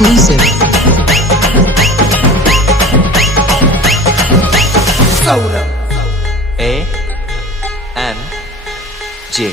exclusive. Saurabh. A N J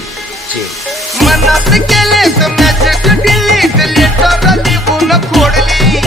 J. मनाते के लिए समझ के दिल्ली दिल्ली तो रंगी बुना खोड़ ली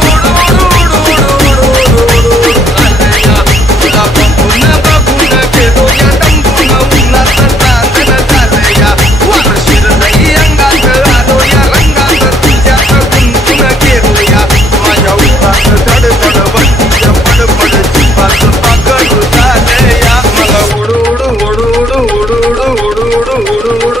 உடு உடு உடு.